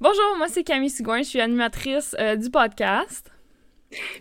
Bonjour, moi c'est Camille Sigouin, je suis animatrice euh, du podcast.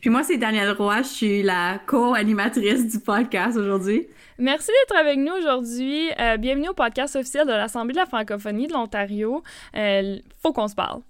Puis moi c'est Danielle Roy, je suis la co-animatrice du podcast aujourd'hui. Merci d'être avec nous aujourd'hui. Euh, bienvenue au podcast officiel de l'Assemblée de la francophonie de l'Ontario. Euh, faut qu'on se parle.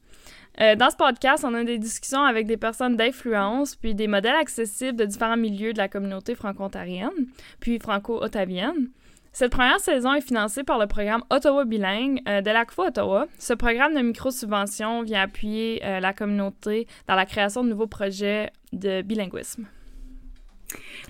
dans ce podcast, on a des discussions avec des personnes d'influence, puis des modèles accessibles de différents milieux de la communauté franco-ontarienne, puis franco-ottavienne. Cette première saison est financée par le programme Ottawa Bilingue euh, de l'ACFO Ottawa. Ce programme de micro-subvention vient appuyer euh, la communauté dans la création de nouveaux projets de bilinguisme.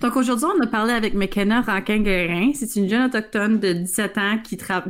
Donc aujourd'hui, on a parlé avec McKenna Rankin-Guerin. C'est une jeune autochtone de 17 ans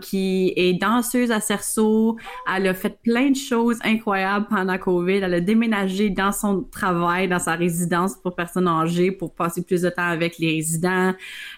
qui, est danseuse à Cerceau. Elle a fait plein de choses incroyables pendant COVID. Elle a déménagé dans son travail, dans sa résidence pour personnes âgées pour passer plus de temps avec les résidents.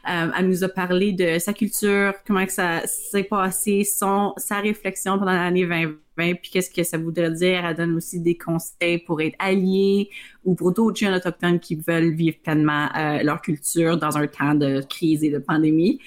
Euh, elle nous a parlé de sa culture, comment ça s'est passé, son, sa réflexion pendant l'année 2020 puis qu'est-ce que ça voudrait dire? Elle donne aussi des conseils pour être alliés ou pour d'autres jeunes autochtones qui veulent vivre pleinement euh, leur culture dans un temps de crise et de pandémie.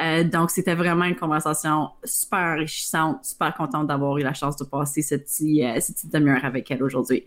Euh, donc, c'était vraiment une conversation super enrichissante, super contente d'avoir eu la chance de passer cette petite, euh, petite demi-heure avec elle aujourd'hui.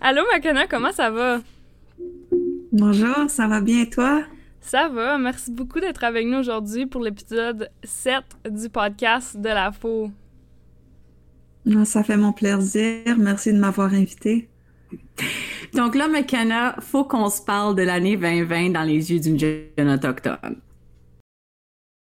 Allô, Makena, comment ça va? Bonjour, ça va bien toi? Ça va, merci beaucoup d'être avec nous aujourd'hui pour l'épisode 7 du podcast de la faux. Ça fait mon plaisir, merci de m'avoir invité. Donc là, McKenna, faut qu'on se parle de l'année 2020 dans les yeux d'une jeune autochtone.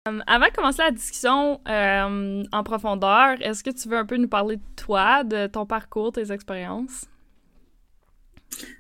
Euh, avant de commencer la discussion euh, en profondeur, est-ce que tu veux un peu nous parler de toi, de ton parcours, tes expériences?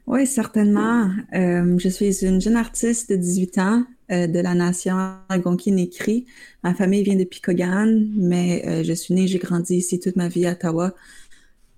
Oui, certainement. Euh, je suis une jeune artiste de 18 ans euh, de la nation Algonquin-Écrit. Ma famille vient de Picogan, mais euh, je suis née, j'ai grandi ici toute ma vie à Ottawa.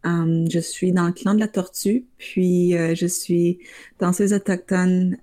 je suis dans le clan de la tortue, puis je suis danseuse autochtone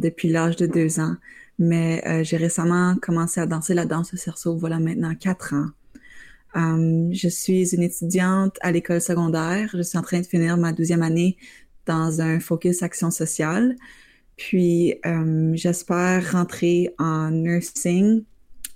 depuis l'âge de deux ans. Mais j'ai récemment commencé à danser la danse au cerceau, voilà maintenant quatre ans. je suis une étudiante à l'école secondaire. Je suis en train de finir ma douzième année dans un focus action sociale. Puis, euh, j'espère rentrer en nursing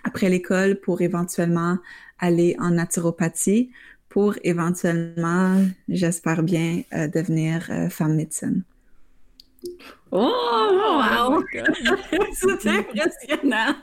après l'école pour éventuellement aller en naturopathie pour éventuellement, j'espère bien, euh, devenir euh, femme médecine. Oh, wow! C'est impressionnant!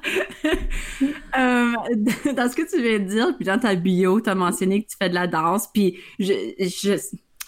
dans ce que tu viens de dire, puis dans ta bio, tu as mentionné que tu fais de la danse, puis je, je,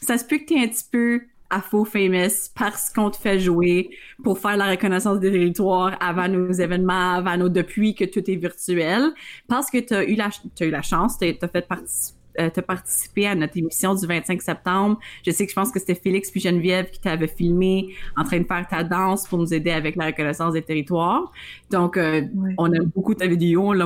ça se peut que tu es un petit peu à faux famous parce qu'on te fait jouer pour faire la reconnaissance des territoires avant nos événements, avant nos depuis que tout est virtuel, parce que tu as eu la, as eu la chance, tu as fait partie euh, participé à notre émission du 25 septembre. Je sais que je pense que c'était Félix puis Geneviève qui t'avait filmé en train de faire ta danse pour nous aider avec la reconnaissance des territoires. Donc, euh, on a beaucoup ta vidéo, on l'a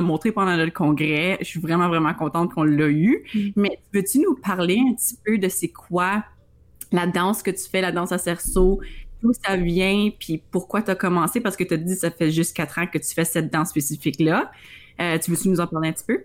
montré pendant le congrès. Je suis vraiment, vraiment contente qu'on l'a eu. Mm. Mais peux-tu nous parler un petit peu de c'est quoi la danse que tu fais, la danse à cerceau, d'où ça vient, puis pourquoi tu as commencé, parce que tu as dit ça fait juste quatre ans que tu fais cette danse spécifique-là. Euh, tu veux-tu nous en parler un petit peu?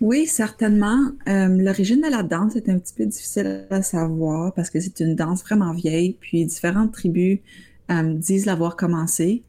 Oui, certainement. Euh, l'origine de la danse est un petit peu difficile à savoir parce que c'est une danse vraiment vieille, puis différentes tribus euh, disent l'avoir commencé.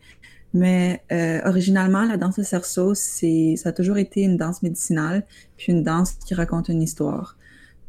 Mais originalement, la danse à cerceau, ça a toujours été une danse médicinale, puis une danse qui raconte une histoire.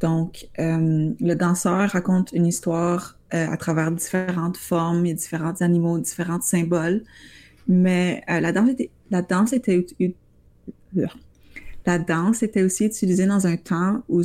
Donc, euh, le danseur raconte une histoire euh, à travers différentes formes et différents animaux, différents symboles. Mais euh, la danse était, la danse était, la danse était aussi utilisée dans un temps où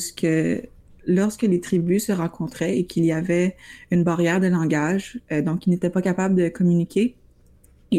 lorsque les tribus se rencontraient et qu'il y avait une barrière de langage, donc ils n'étaient pas capables de communiquer,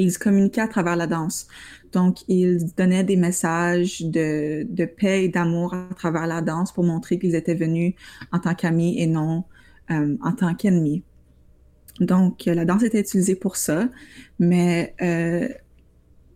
ils communiquaient à travers la danse. Donc, ils donnaient des messages de, paix et d'amour à travers la danse pour montrer qu'ils étaient venus en tant qu'amis et non euh, en tant qu'ennemis. Donc, la danse était utilisée pour ça, mais euh,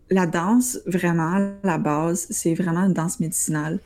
la danse, vraiment, la base, c'est vraiment une danse médicinale.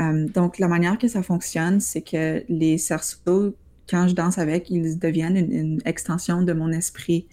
Euh, donc, la manière que ça fonctionne, c'est que les cerceaux, quand je danse avec, ils deviennent une, extension de mon esprit.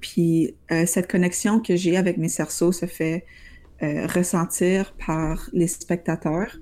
Puis euh, cette connexion que j'ai avec mes cerceaux se fait euh, ressentir par les spectateurs.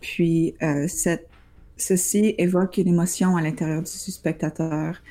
Puis euh, cette, ceci évoque une émotion à l'intérieur du spectateur.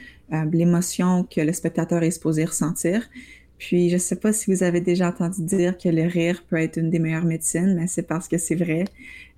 l'émotion que le spectateur est supposé ressentir. Puis, je ne sais pas si vous avez déjà entendu dire que le rire peut être une des meilleures médecines, mais c'est parce que c'est vrai.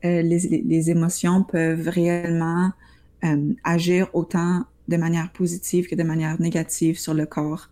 les, les, émotions peuvent réellement agir autant de manière positive que de manière négative sur le corps.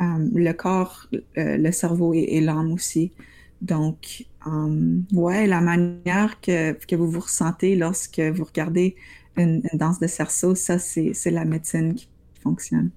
Le corps, le cerveau et l'âme aussi. Donc, euh, ouais, la manière que, que, vous vous ressentez lorsque vous regardez une, danse de cerceau, ça, c'est la médecine qui fonctionne.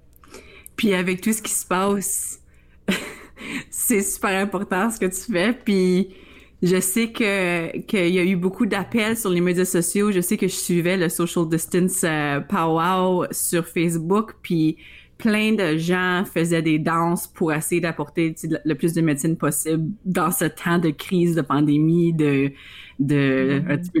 Puis avec tout ce qui se passe, c'est super important ce que tu fais. Puis je sais que qu'il y a eu beaucoup d'appels sur les médias sociaux. Je sais que je suivais le social distance euh, powwow sur Facebook. Puis plein de gens faisaient des danses pour essayer d'apporter le plus de médecine possible dans ce temps de crise, de pandémie, de, de mm-hmm. un petit peu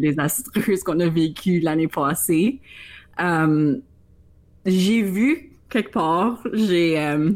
désastreuse qu'on a vécu l'année passée. Euh, j'ai vu quelque part, j'ai euh,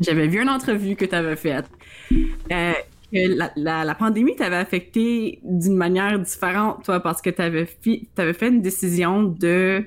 j'avais vu une entrevue que tu avais faite. Euh, que la, la, la pandémie t'avait affecté d'une manière différente, toi, parce que tu avais, avais fait une décision de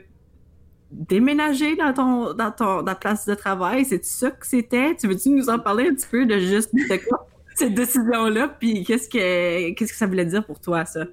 déménager dans ton dans ton ta place de travail, c'est ça que c'était? Tu veux-tu nous en parler un petit peu de juste cette décision là puis qu'est-ce que qu'est-ce que ça voulait dire pour toi ça?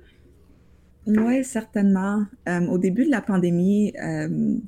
Oui, certainement. Euh, au début de la pandémie, euh,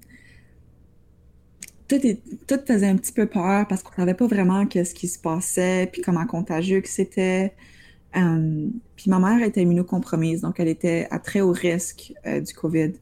tout, tout faisait un petit peu peur parce qu'on savait pas vraiment qu'est-ce qui se passait puis comment contagieux que c'était. Euh, puis ma mère était immunocompromise, donc elle était à très haut risque du COVID.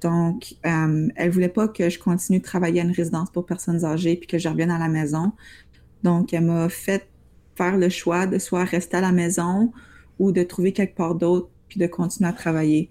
Donc, euh, elle voulait pas que je continue de travailler à une résidence pour personnes âgées puis que je revienne à la maison. Donc, elle m'a fait faire le choix de soit rester à la maison ou de trouver quelque part d'autre puis de continuer à travailler.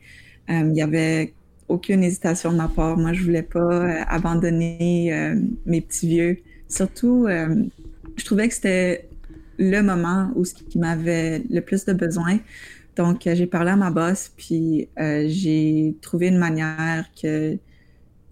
Euh, il y avait aucune hésitation de ma part. Moi, je voulais pas euh, abandonner euh, mes petits vieux. Surtout, je trouvais que c'était le moment où ce qui m'avait le plus de besoin. Donc, euh, j'ai parlé à ma boss, puis euh, j'ai trouvé une manière que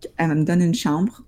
qu'elle me donne une chambre.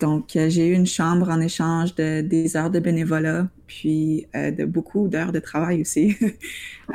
Donc, euh, j'ai eu une chambre en échange de des heures de bénévolat, puis de beaucoup d'heures de travail aussi.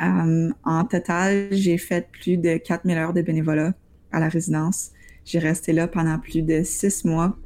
en total, j'ai fait plus de 4000 heures de bénévolat à la résidence. J'ai resté là pendant plus de six mois.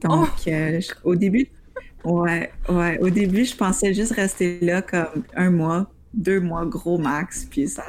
Donc, oh! au début, ouais, ouais, au début, je pensais juste rester là comme un mois, deux mois gros max, puis ça,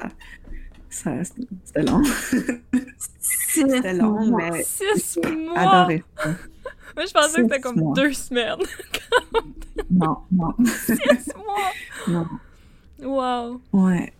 ça c'était long. c'était long, mais Six mois! Adoré ça. Moi, je pensais que c'était comme deux semaines. non, non. Six mois! Non. Wow! Ouais.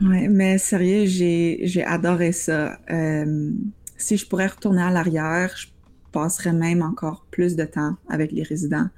Ouais, mais sérieux, j'ai adoré ça. Euh, si je pourrais retourner à l'arrière, je passerais même encore plus de temps avec les résidents.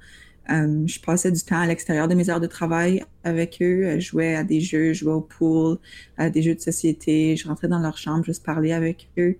Euh, je passais du temps à l'extérieur de mes heures de travail avec eux. Je jouais à des jeux, je jouais au pool, à des jeux de société. Je rentrais dans leur chambre, juste parler avec eux.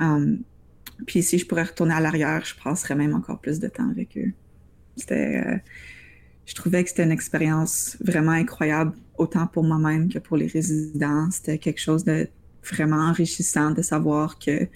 Euh, puis si je pourrais retourner à l'arrière, je passerais même encore plus de temps avec eux. C'était, euh, je trouvais que c'était une expérience vraiment incroyable, autant pour moi-même que pour les résidents. C'était quelque chose de vraiment enrichissant de savoir que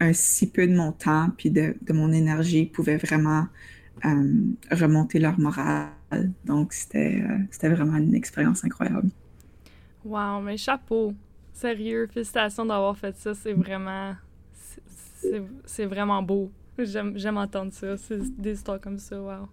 un si peu de mon temps puis de, mon énergie pouvait vraiment euh, remonter leur morale. Donc, c'était euh, c'était vraiment une expérience incroyable. Wow, mais chapeau! Sérieux, félicitations d'avoir fait ça. C'est vraiment... C'est vraiment beau. J'aime entendre ça. C'est des histoires comme ça, wow.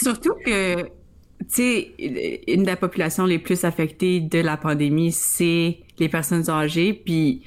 Surtout que, tu sais, une des populations les plus affectées de la pandémie, c'est les personnes âgées. Puis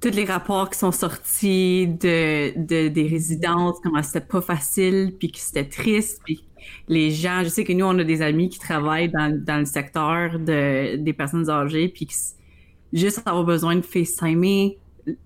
tous les rapports qui sont sortis de, de des résidences, comment c'était pas facile, puis que c'était triste, puis les gens, je sais que nous, on a des amis qui travaillent dans, dans le secteur de, des personnes âgées, puis juste avoir besoin de FaceTimer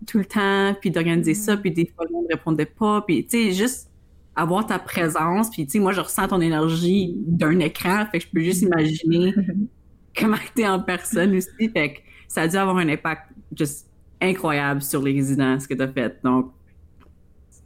tout le temps, puis d'organiser ça, mm. puis des fois, on ne répondait pas, puis tu sais, juste avoir ta présence, puis tu sais, moi, je ressens ton énergie d'un écran, fait que je peux juste imaginer comment t'es en personne aussi, fait que ça a dû avoir un impact juste incroyable sur les résidents, ce que tu as fait. Donc.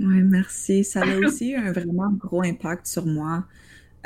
Oui, merci. Ça a aussi un vraiment gros impact sur moi.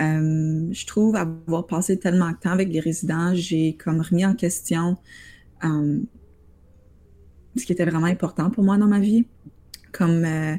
Euh, je trouve avoir passé tellement de temps avec les résidents, j'ai comme remis en question euh, ce qui était vraiment important pour moi dans ma vie. Comme euh,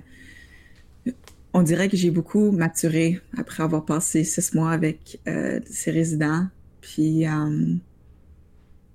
on dirait que j'ai beaucoup maturé après avoir passé six mois avec ces résidents. Puis,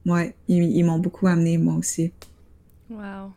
ouais, ils m'ont beaucoup amené, moi aussi. Wow.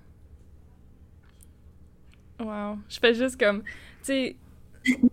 Wow. Je fais juste comme, tu sais,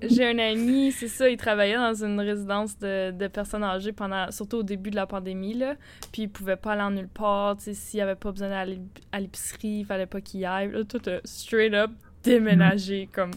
j'ai un ami, c'est ça, il travaillait dans une résidence de, de, personnes âgées pendant, surtout au début de la pandémie, là. Puis il pouvait pas aller en nulle part, tu sais, s'il avait pas besoin d'aller à l'épicerie, il fallait pas qu'il y aille. Là, tout a straight up déménagé, mm. comme.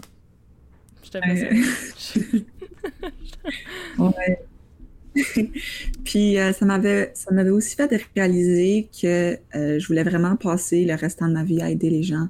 Je t'avais ouais. Puis euh, ça m'avait ça m'avait aussi fait réaliser que euh, je voulais vraiment passer le restant de ma vie à aider les gens.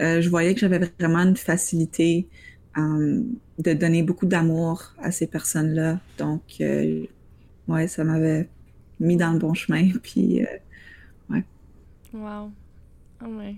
Euh, je voyais que j'avais vraiment une facilité de donner beaucoup d'amour à ces personnes-là. Donc, ouais, ça m'avait mis dans le bon chemin. Puis, ouais. Wow. Oh ouais.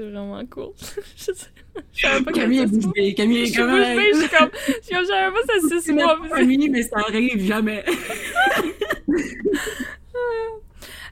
C'est vraiment cool. je savais pas Camille est bouche Camille est comme... Je suis comme... Je savais pas ça six mois. Camille, mais ça arrive jamais.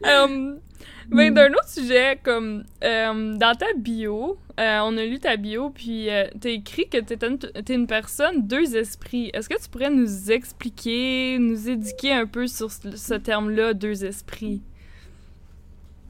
um, ben, d'un autre sujet, comme euh, dans ta bio, euh, on a lu ta bio, puis euh, t'as écrit que t'es une, une personne, deux esprits. Est-ce que tu pourrais nous expliquer, nous éduquer un peu sur ce terme-là, deux esprits?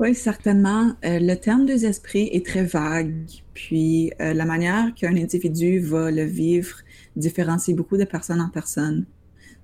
Oui, certainement. Euh, le terme deux esprits est très vague, puis euh, la manière qu'un individu va le vivre différencie beaucoup de personne en personne.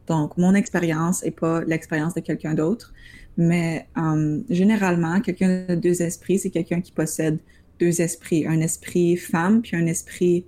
Donc, mon expérience n'est pas l'expérience de quelqu'un d'autre, mais euh, généralement, quelqu'un de deux esprits, c'est quelqu'un qui possède deux esprits, un esprit femme puis un esprit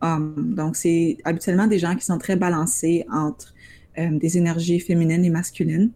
homme. Donc, c'est habituellement des gens qui sont très balancés entre des énergies féminines et masculines.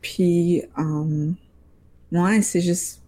Puis, moi, c'est juste,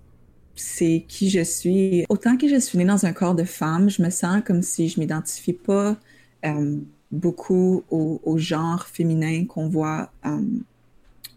c'est qui je suis. Autant que je suis née dans un corps de femme, je me sens comme si je m'identifie pas euh, beaucoup au, genre féminin qu'on voit euh,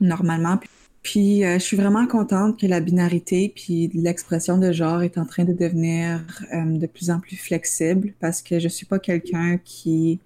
normalement. Puis euh, je suis vraiment contente que la binarité puis l'expression de genre est en train de devenir de plus en plus flexible parce que je suis pas quelqu'un qui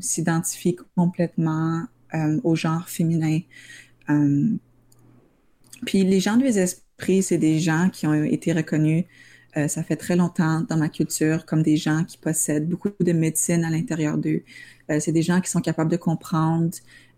s'identifie complètement au genre féminin. Puis les gens des esprits, c'est des gens qui ont été reconnus, euh, ça fait très longtemps dans ma culture, comme des gens qui possèdent beaucoup de médecine à l'intérieur d'eux. Euh, c'est des gens qui sont capables de comprendre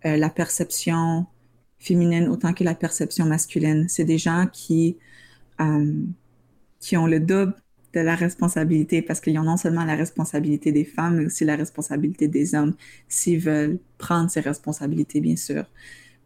euh, la perception féminine autant que la perception masculine. C'est des gens qui, qui ont le double de la responsabilité parce qu'ils ont non seulement la responsabilité des femmes, mais aussi la responsabilité des hommes s'ils veulent prendre ces responsabilités, bien sûr.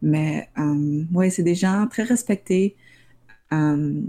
Mais euh, oui, c'est des gens très respectés euh,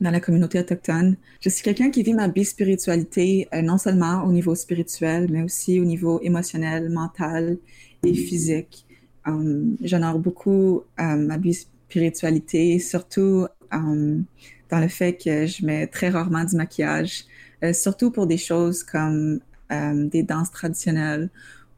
dans la communauté autochtone. Je suis quelqu'un qui vit ma bispiritualité euh, non seulement au niveau spirituel, mais aussi au niveau émotionnel, mental et physique. Euh, J'honore beaucoup ma bispiritualité, surtout dans le fait que je mets très rarement du maquillage, surtout pour des choses comme des danses traditionnelles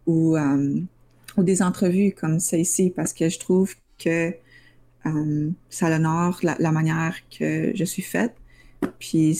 ou ou des entrevues comme celle-ci parce que je trouve que euh, ça honore la, manière que je suis faite. Puis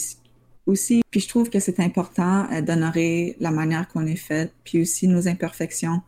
aussi, puis je trouve que c'est important euh, d'honorer la manière qu'on est faite, puis aussi nos imperfections.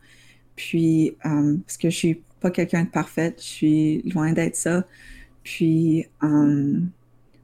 Puis euh, parce que je suis pas quelqu'un de parfaite, je suis loin d'être ça. Puis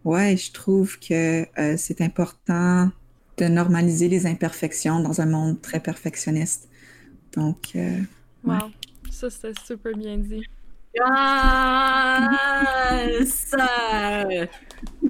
ouais, je trouve que c'est important de normaliser les imperfections dans un monde très perfectionniste. Donc Wow, ça c'était super bien dit. Yes!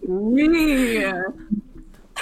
oui!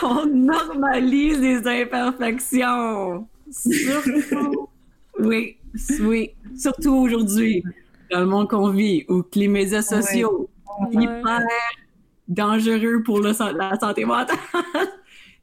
On normalise les imperfections! Surtout! oui, oui, surtout aujourd'hui, dans le monde qu'on vit, où les médias sociaux sont hyper dangereux pour le, la santé mentale. tu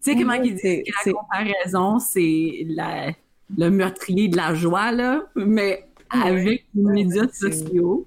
sais comment ils disent que la comparaison, c'est la le meurtrier de la joie, là, mais avec les médias sociaux.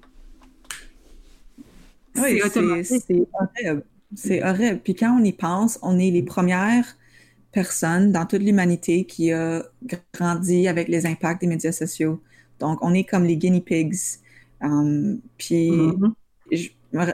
Oui, c'est horrible. C'est horrible. Puis quand on y pense, on est les premières personnes dans toute l'humanité qui a grandi avec les impacts des médias sociaux. Donc, on est comme les guinea pigs. Um, puis, mm-hmm. je, me,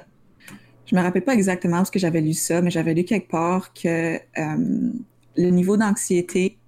me rappelle pas exactement parce que j'avais lu ça, mais j'avais lu quelque part que um, le niveau d'anxiété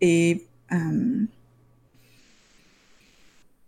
et euh,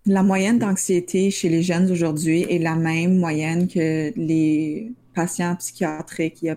la moyenne d'anxiété chez les jeunes aujourd'hui est la même moyenne que les patients psychiatriques il y a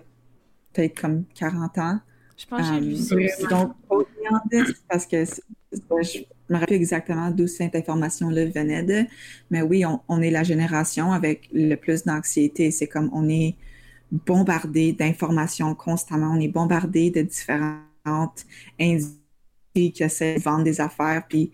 peut-être comme 40 ans. Je pense que j'ai vu euh, ça. Donc, parce que je me rappelle exactement d'où cette information-là venait de, mais oui, on, est la génération avec le plus d'anxiété. C'est comme on est bombardé d'informations constamment. On est bombardé de différentes industries qui essaient de vendre des affaires. Puis,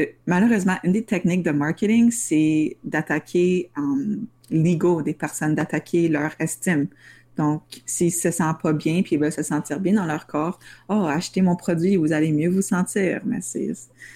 euh, malheureusement, une des techniques de marketing, c'est d'attaquer um, l'ego des personnes, d'attaquer leur estime. Donc, s'ils se sentent pas bien, puis ils veulent se sentir bien dans leur corps, oh, achetez mon produit, vous allez mieux vous sentir. Mais c'est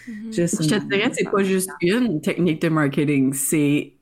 mm-hmm. juste. Je te dirais, c'est pas juste une technique de marketing, c'est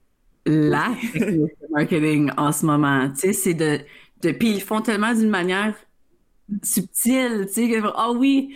la technique de marketing en ce moment. Tu sais, c'est de, de. Puis ils font tellement d'une manière subtile, tu sais, ah oh oui,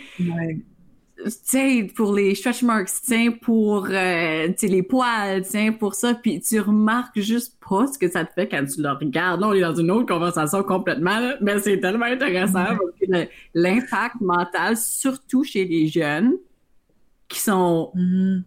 tiens, pour les stretch marks, tiens, pour euh, les poils, tiens, pour ça, puis tu remarques juste pas ce que ça te fait quand tu le regardes. Là, on est dans une autre conversation complètement, mais c'est tellement intéressant l'impact mental, surtout chez les jeunes, qui sont mm-hmm.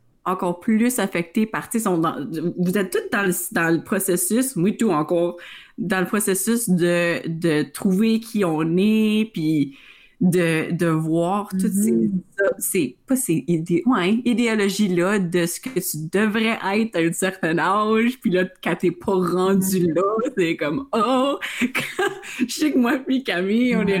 encore plus affectés par, sont dans, vous êtes tous dans le, dans le processus, oui, tout encore, dans le processus de, de trouver qui on est, puis de, de voir toutes ces, mm-hmm. c'est pas ces idées, ouais, idéologies-là de ce que tu devrais être à un certain âge, puis là, quand t'es pas rendu mm-hmm. là, c'est comme, oh! Je sais que moi puis Camille, on est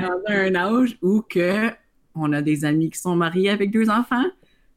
rendu à un âge où que on a des amis qui sont mariés avec deux enfants,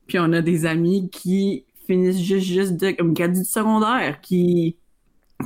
puis on a des amis qui finissent juste, juste de, comme du secondaire, qui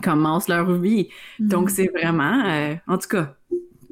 commencent leur vie. Donc, mm-hmm. c'est vraiment, euh, en tout cas,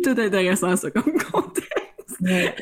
tout intéressant, ça, comme contexte. Ouais,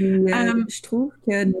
euh, euh, je trouve que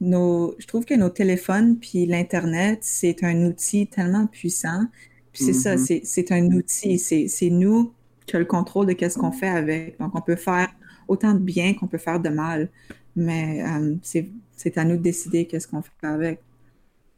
nos, je trouve que nos téléphones puis l'Internet, c'est un outil tellement puissant. Puis c'est ça, mm-hmm. c'est un outil. C'est nous qui avons le contrôle de qu'est-ce qu'on fait avec. Donc, on peut faire autant de bien qu'on peut faire de mal. Mais euh, c'est à nous de décider qu'est-ce qu'on fait avec.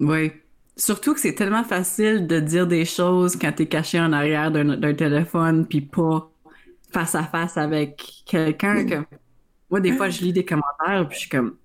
Oui. Surtout que c'est tellement facile de dire des choses quand tu es caché en arrière d'un téléphone puis pas face à face avec quelqu'un que moi des fois je lis des commentaires puis je suis comme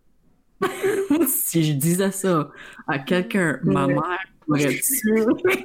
si je disais ça à quelqu'un ma mère m'aurait tué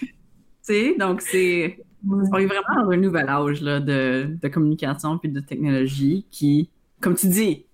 tu sais donc c'est on est vraiment dans un nouvel âge là, de, de communication puis de technologie qui comme tu dis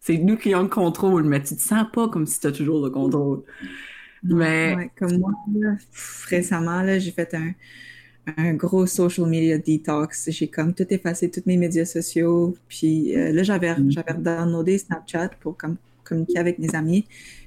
c'est nous qui avons le contrôle mais tu te sens pas comme si tu as toujours le contrôle. Mais comme moi récemment là j'ai fait un un gros social media detox. J'ai comme tout effacé, tous mes médias sociaux. Puis euh, là, j'avais, mm. j'avais downloadé Snapchat pour comme, communiquer avec mes amis.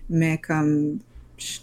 Mais comme,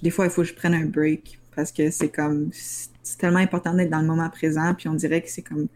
des fois, il faut que je prenne un break parce que c'est comme, c'est tellement important d'être dans le moment présent. Puis on dirait que c'est comme,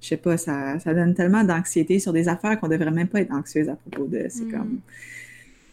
je sais pas, ça, ça donne tellement d'anxiété sur des affaires qu'on devrait même pas être anxieuse à propos de. C'est mm. comme,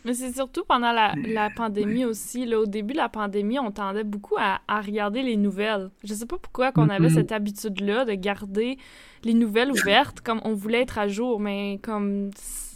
mais c'est surtout pendant la, la pandémie aussi. Là, au début de la pandémie, on tendait beaucoup à, à regarder les nouvelles. Je sais pas pourquoi qu'on avait cette habitude-là de garder les nouvelles ouvertes comme on voulait être à jour, mais comme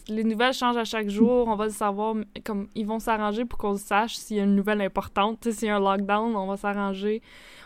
les nouvelles changent à chaque jour, on va le savoir, comme ils vont s'arranger pour qu'on sache s'il y a une nouvelle importante. S'il y a un lockdown, on va s'arranger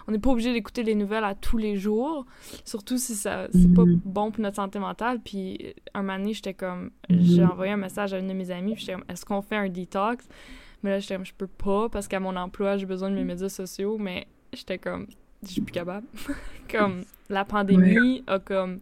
on n'est pas obligé d'écouter les nouvelles à tous les jours, surtout si ça c'est pas mhm. bon pour notre santé mentale. Puis un moment donné, j'étais comme, j'ai mhm. envoyé un message à une de mes amies, puis j'étais comme, est-ce qu'on fait un detox? Mais là, j'étais comme, je peux pas parce qu'à mon emploi, j'ai besoin de mes médias sociaux, mais j'étais comme, je suis plus capable. comme, la pandémie a comme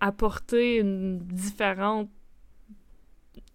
apporté une différente.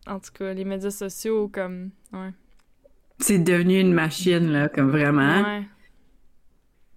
En tout cas, les médias sociaux, comme. Ouais. C'est devenu une machine, là, comme vraiment. Ouais.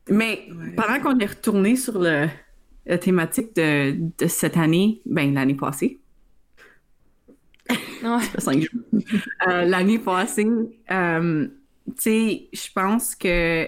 Mais pendant qu'on est retourné sur le, la thématique de, de cette année, ben l'année passée. Euh, l'année passée, euh, tu sais, je pense que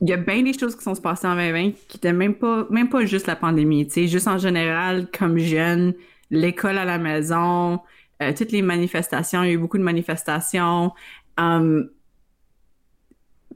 il y a bien des choses qui sont passées en 2020 qui étaient même pas, même pas juste la pandémie, tu sais, juste en général, comme jeune, l'école à la maison, euh, toutes les manifestations, il y a eu beaucoup de manifestations.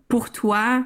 pour toi,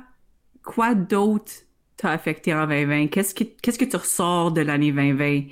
quoi d'autre t'a affecté en 2020? Qu'est-ce que, qu'est-ce que tu ressors de l'année 2020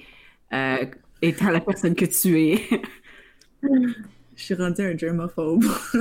euh, étant la personne que tu es? Je suis rendue un germaphobe.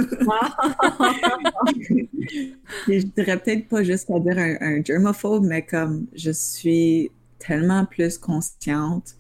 je dirais peut-être pas juste à dire un, germaphobe, mais comme je suis tellement plus consciente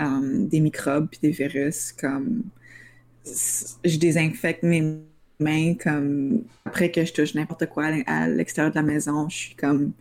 euh, des microbes et des virus, comme je désinfecte mes main comme après que je touche n'importe quoi à l'extérieur de la maison, je suis comme.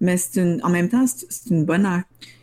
Mais c'est une, en même temps, c'est une bonne.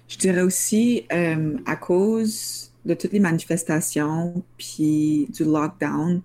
Je dirais aussi euh, à cause de toutes les manifestations puis du lockdown,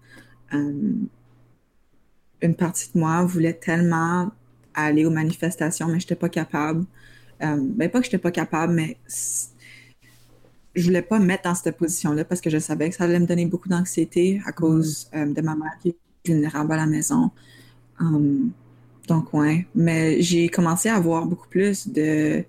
euh, une partie de moi voulait tellement aller aux manifestations, mais j'étais pas capable. Ben, pas que j'étais pas capable, mais je voulais pas me mettre dans cette position-là parce que je savais que ça allait me donner beaucoup d'anxiété à cause euh, de ma mère qui est vulnérable à la maison. Um, donc, ouais. Mais j'ai commencé à avoir beaucoup plus de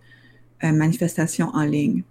euh, manifestations en ligne.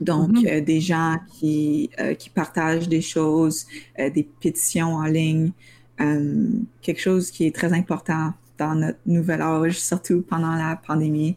Donc, mm-hmm. euh, des gens qui, qui partagent des choses, des pétitions en ligne, quelque chose qui est très important dans notre nouvel âge, surtout pendant la pandémie.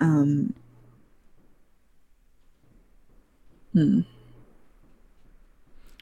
Um, Hmm.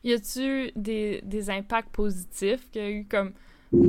Y a-tu des, des impacts positifs qu'il y a eu comme.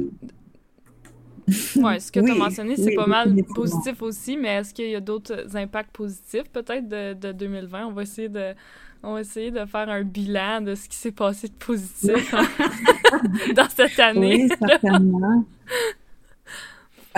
Ouais, ce que tu as mentionné, c'est pas mal positif aussi, mais est-ce qu'il y a d'autres impacts positifs peut-être de, de, 2020? On va essayer de. On va essayer de faire un bilan de ce qui s'est passé de positif dans cette année. Oui, certainement.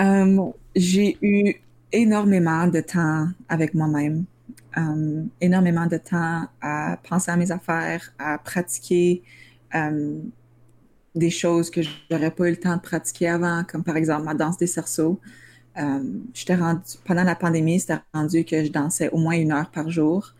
Euh, j'ai eu énormément de temps avec moi-même. Euh, énormément de temps à penser à mes affaires, à pratiquer euh, des choses que j'aurais pas eu le temps de pratiquer avant, comme par exemple ma danse des cerceaux. Euh, rendu, pendant la pandémie, c'était rendu que je dansais au moins une heure par jour.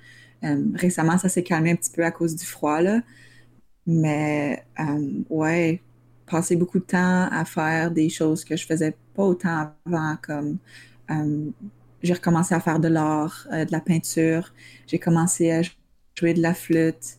Récemment, ça s'est calmé un petit peu à cause du froid. Mais ouais, passer beaucoup de temps à faire des choses que je faisais pas autant avant, comme j'ai recommencé à faire de l'art, euh, de la peinture. J'ai commencé à jouer de la flûte.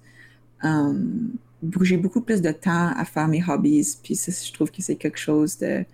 Um, j'ai beaucoup plus de temps à faire mes hobbies. Puis je trouve que c'est quelque chose de,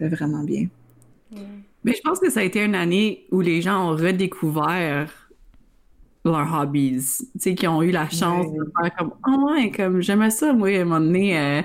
de vraiment bien. Mais je pense que ça a été une année où les gens ont redécouvert leurs hobbies. Tu sais, qui ont eu la chance de faire comme, oh ouais, comme j'aimais ça, moi, à un moment donné, euh,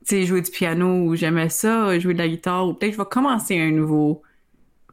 tu sais, jouer du piano ou j'aimais ça, jouer de la guitare ou peut-être je vais commencer un nouveau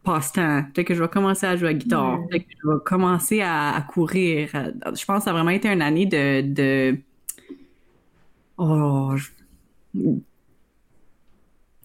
passe-temps. Peut-être que je vais commencer à jouer à la guitare. Peut-être que je vais commencer à, courir. Je pense que ça a vraiment été une année de. de... Oh.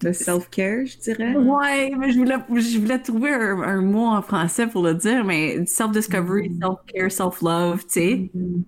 De self-care, je dirais. Ouais, mais je voulais, je voulais trouver un, mot en français pour le dire, mais self-discovery, mm. self-care, self-love, tu sais. Mm-hmm.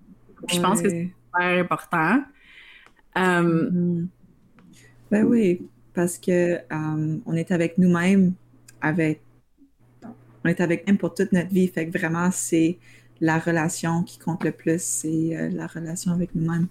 Je pense que c'est super important. Um, Ben oui, parce que um, on est avec nous-mêmes, avec on est avec même pour toute notre vie. Fait que vraiment, c'est la relation qui compte le plus, c'est euh, la relation avec nous-mêmes.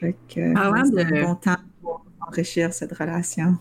Fait que c'est un bon temps pour enrichir cette relation.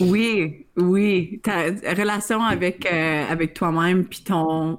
Oui, oui. Ta relation avec, euh, avec toi-même, puis ton.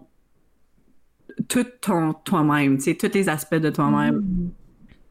Tout ton toi-même, tu sais, tous les aspects de toi-même. Mm.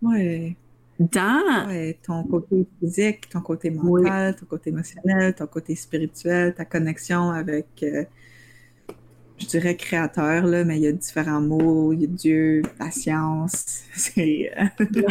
Oui dans ton côté physique, ton côté mental, ton côté émotionnel, ton côté spirituel, ta connexion avec, euh, je dirais créateur, là, mais il y a différents mots, il y a Dieu, la science. C'est. Euh,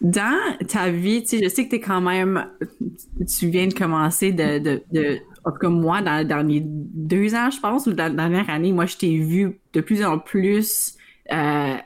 dans ta vie, tu sais, je sais que tu es quand même, tu viens de commencer de, de, de en tout cas moi, dans, dans les deux ans, je pense, ou dans la dernière année, moi, je t'ai vu de plus en plus euh,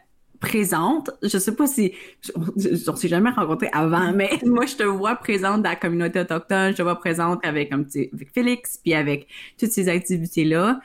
présente. Je sais pas si on s'est jamais rencontré avant, mais moi je te vois présente dans la communauté autochtone, je te vois présente avec Félix puis avec toutes ces activités là.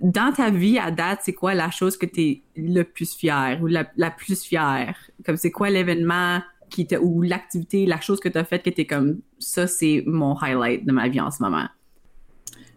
Dans ta vie à date, c'est quoi la chose que tu es le plus fière ou la, plus fière? Comme c'est quoi l'événement qui ou l'activité, la chose que tu as faite que tu es comme ça c'est mon highlight de ma vie en ce moment?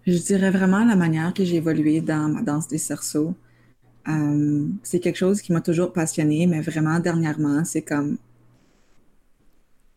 Je dirais vraiment la manière que j'ai évolué dans ma danse des cerceaux. Euh, c'est quelque chose qui m'a toujours passionné, mais vraiment dernièrement, c'est comme.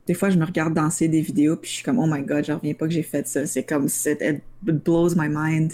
Des fois, je me regarde danser des vidéos, puis je suis comme, oh my god, je reviens pas que j'ai fait ça. C'est comme, it blows my mind.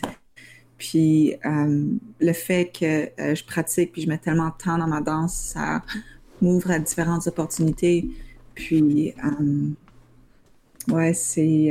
Puis euh, le fait que euh, je pratique, puis je mets tellement de temps dans ma danse, ça m'ouvre à différentes opportunités. Puis, ouais, c'est.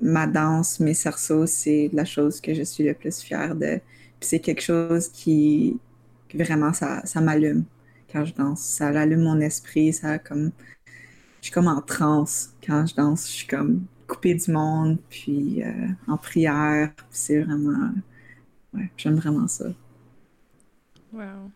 ma danse, mes cerceaux, c'est la chose que je suis le plus fière de c'est quelque chose qui, vraiment, ça, ça m'allume quand je danse. Ça allume mon esprit, ça comme... Je suis comme en transe quand je danse. Je suis comme coupée du monde, puis euh, en prière. C'est vraiment... Ouais, j'aime vraiment ça. Wow.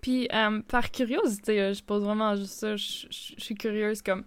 Puis, euh, par curiosité, euh, je pose vraiment juste ça, je, suis curieuse, comme...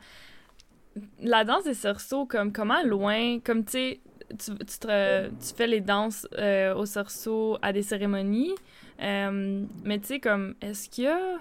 La danse des cerceaux, comme comment loin, comme tu sais, tu, tu, fais les danses euh, au cerceau à des cérémonies, euh, mais tu sais, comme, est-ce qu'il y a.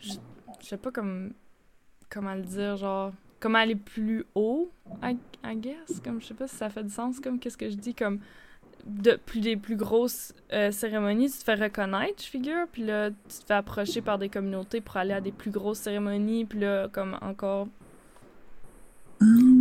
Je, sais pas, comme. comment le dire, genre, comment aller plus haut, I, I guess, comme, je sais pas si ça fait du sens, comme, qu'est-ce que je dis, comme, de plus des plus grosses euh, cérémonies, tu te fais reconnaître, je figure, puis là, tu te fais approcher par des communautés pour aller à des plus grosses cérémonies, puis là, comme encore. Hum,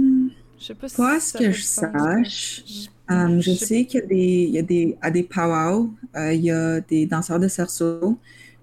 Je sais pas si. ce que je sache. Je- je je sais qu'il y a des, il y a des, à des powwows, euh, il y a des danseurs de cerceau,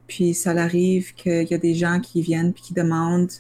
puis ça arrive qu'il y a des gens qui viennent puis qui demandent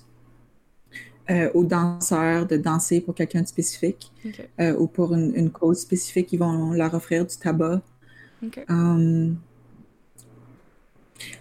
euh, aux danseurs de danser pour quelqu'un de spécifique euh, ou pour une, une cause spécifique, ils vont leur offrir du tabac.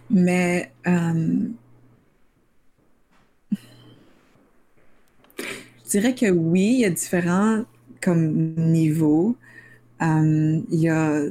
mais hum, je dirais que oui, il y a différents comme niveaux. Hum, il y a,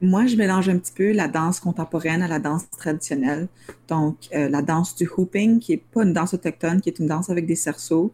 moi, je mélange un petit peu la danse contemporaine à la danse traditionnelle. Donc, euh, la danse du hooping, qui est pas une danse autochtone, qui est une danse avec des cerceaux.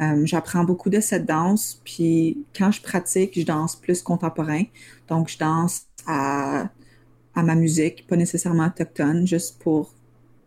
Hum, j'apprends beaucoup de cette danse, puis quand je pratique, je danse plus contemporain. Donc, je danse à à ma musique, pas nécessairement autochtone, juste pour,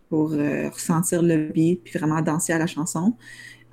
pour euh, ressentir le beat puis vraiment danser à la chanson.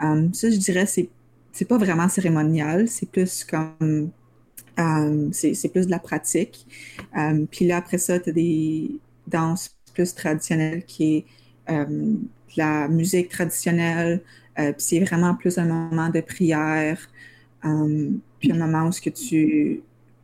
Um, ça, je dirais, c'est, c'est pas vraiment cérémonial, c'est plus comme. um, c'est, plus de la pratique. Um, puis là, après ça, tu as des danses plus traditionnelles qui est de la musique traditionnelle, euh, puis c'est vraiment plus un moment de prière, puis un moment où ce que tu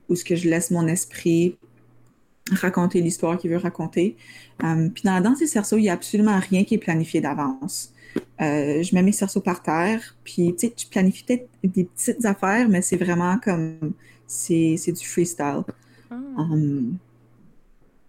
où ce que je laisse mon esprit raconter l'histoire qu'il veut raconter. Puis dans la danse des cerceaux, il n'y a absolument rien qui est planifié d'avance. Euh, je mets mes cerceaux par terre, puis tu sais, tu planifies peut-être des petites affaires, mais c'est vraiment comme, c'est, c'est du freestyle. Ah. Um,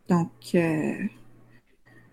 donc, euh,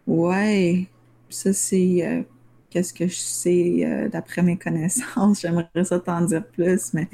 ouais, ça c'est euh, qu'est-ce que je sais d'après mes connaissances? J'aimerais ça t'en dire plus, mais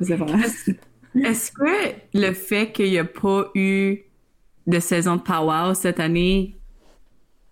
c'est vrai. Est-ce que le fait qu'il n'y a pas eu de saison de powwow cette année,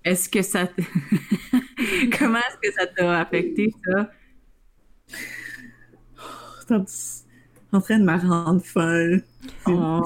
est-ce que ça... Comment est-ce que ça t'a affecté, ça? T'es en train de me rendre folle. Oh.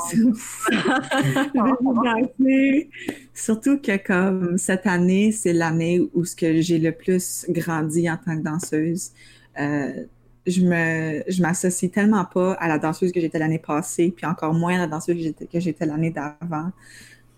Surtout que comme cette année, c'est l'année où ce que j'ai le plus grandi en tant que danseuse. Euh, je me, je m'associe tellement pas à la danseuse que j'étais l'année passée, puis encore moins à la danseuse que j'étais, que j'étais l'année d'avant.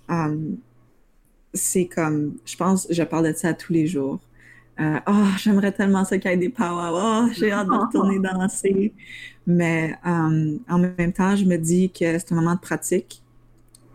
Um, c'est comme, je pense, je parle de ça tous les jours. Euh, oh, j'aimerais tellement ça qu'il y ait des power. Oh, j'ai hâte de retourner danser. Mais um, en même temps, je me dis que c'est un moment de pratique.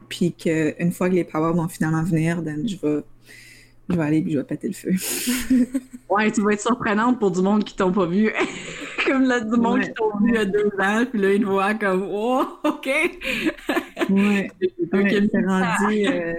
Puis qu'une fois que les powers vont finalement venir, then je vais, je vais aller puis je vais péter le feu. Ouais, tu vas être surprenante pour du monde qui t'ont pas vu. comme là, du monde Ouais. qui t'ont vu il y a deux ans, puis là, ils te voient comme « Oh, OK! Ouais, » Ok. c'est rendu. euh,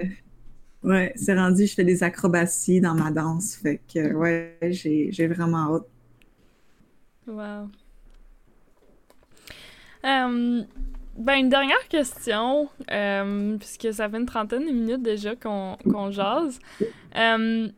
ouais, c'est rendu, je fais des acrobaties dans ma danse. Fait que, ouais, j'ai, vraiment hâte. Wow. Euh, ben, une dernière question, euh, puisque ça fait une trentaine de minutes déjà qu'on qu'on jase. Euh,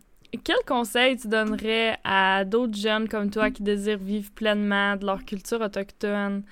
quel conseil tu donnerais à d'autres jeunes comme toi qui désirent vivre pleinement de leur culture autochtone?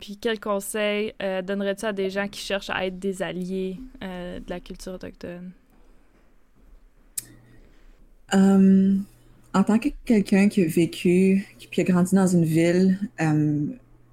Puis quel conseil donnerais-tu à des gens qui cherchent à être des alliés de la culture autochtone? Euh, en tant que quelqu'un qui a vécu, qui a grandi dans une ville euh,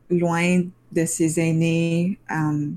loin de ses aînés, euh,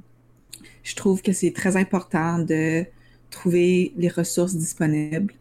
je trouve que c'est très important de trouver les ressources disponibles.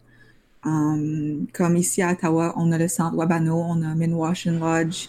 Comme ici à Ottawa, on a le centre Wabano, on a Minwashin Lodge,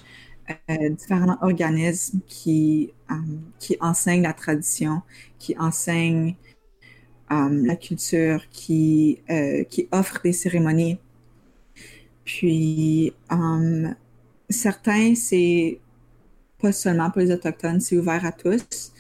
euh, différents organismes qui, qui enseignent la tradition, qui enseignent euh, la culture, qui, euh, qui offrent des cérémonies. Puis, euh, certains, c'est pas seulement pour les Autochtones, c'est ouvert à tous.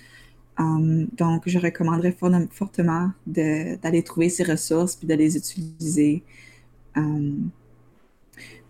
Donc, je recommanderais for- fortement d'aller trouver ces ressources puis de les utiliser.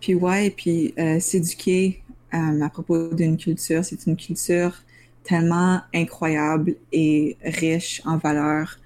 Puis ouais, et puis s'éduquer à propos d'une culture, c'est une culture tellement incroyable et riche en valeurs,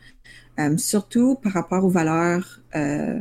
Um, surtout par rapport aux valeurs, euh,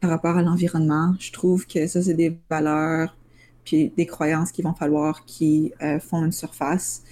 par rapport à l'environnement. Je trouve que ça, c'est des valeurs puis des croyances qu'il va falloir qui euh, font une surface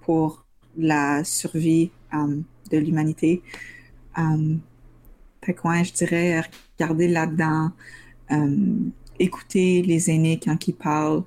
pour la survie de l'humanité. Um, fait que ouais, je dirais regarder là-dedans écouter les aînés quand ils parlent.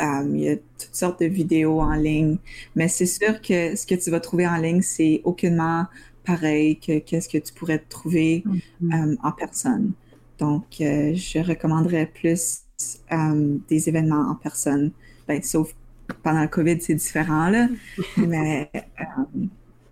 Euh, il y a toutes sortes de vidéos en ligne, mais c'est sûr que ce que tu vas trouver en ligne, c'est aucunement pareil que qu'est-ce que tu pourrais trouver mm-hmm. en personne. Donc, je recommanderais plus des événements en personne, ben, sauf pendant le COVID, c'est différent, là. mais,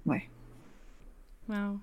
ouais. Wow.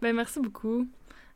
Ben, merci beaucoup.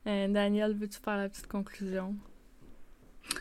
Euh, Daniel, veux-tu faire la petite conclusion?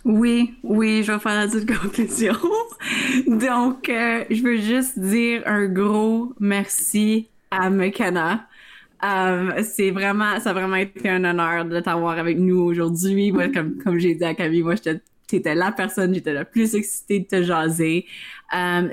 Oui, oui, je vais faire la petite conclusion. Donc, euh, je veux juste dire un gros merci à McKenna. Euh, c'est vraiment, ça a vraiment été un honneur de t'avoir avec nous aujourd'hui. Moi, comme, comme j'ai dit à Camille, moi, j'étais la personne, j'étais la plus excitée de te jaser.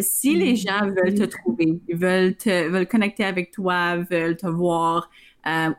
si les gens veulent te trouver, veulent te, veulent connecter avec toi, veulent te voir,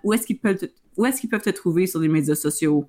où est-ce qu'ils peuvent te, où est-ce qu'ils peuvent te trouver sur les médias sociaux?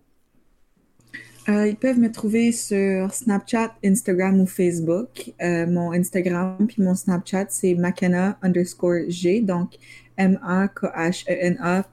Euh, ils peuvent me trouver sur Snapchat, Instagram ou Facebook. Euh, mon Instagram puis mon Snapchat, c'est Makena underscore G, donc M-A-K-H-E-N-A,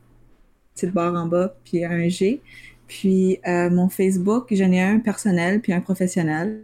petite barre en bas, puis un G. Puis euh, mon Facebook, j'en ai un personnel puis un professionnel.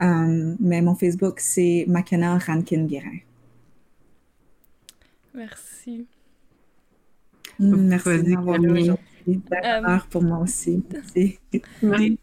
mais mon Facebook, c'est Makena Rankin-Guérin. Merci. Merci d'avoir aujourd'hui. Euh, pour moi aussi. Merci.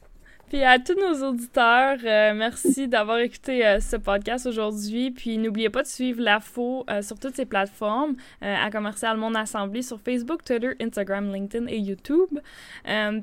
Puis à tous nos auditeurs, euh, merci d'avoir écouté euh, ce podcast aujourd'hui. Puis n'oubliez pas de suivre l'AFO sur toutes ces plateformes, à Commercial Monde Assemblée sur Facebook, Twitter, Instagram, LinkedIn et YouTube.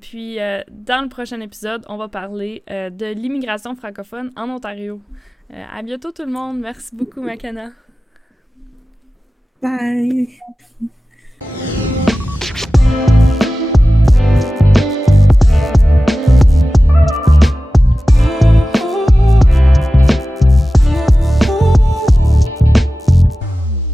puis dans le prochain épisode, on va parler de l'immigration francophone en Ontario. à bientôt tout le monde. Merci beaucoup, Makana. Bye.